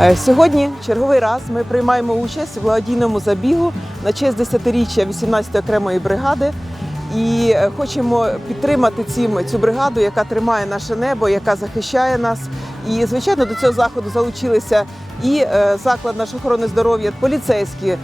Е, Сьогодні черговий раз ми приймаємо участь у благодійному забігу на честь 10-річчя 18-ї окремої бригади. І е, хочемо підтримати цим цю бригаду, яка тримає наше небо, яка захищає нас. І звичайно до цього заходу залучилися і е, заклад нашої охорони здоров'я, поліцейські,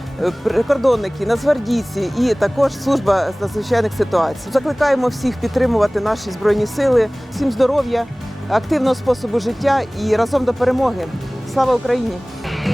прикордонники, нацгвардійці і також служба з надзвичайних ситуацій. Закликаємо всіх підтримувати наші збройні сили, всім здоров'я, активного способу життя і разом до перемоги. Слава Україні!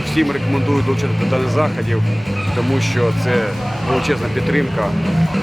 Всім рекомендую долучитися до даних заходів, тому що це величезна підтримка,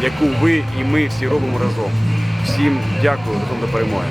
яку ви і ми всі робимо разом. Всім дякую, разом до перемоги.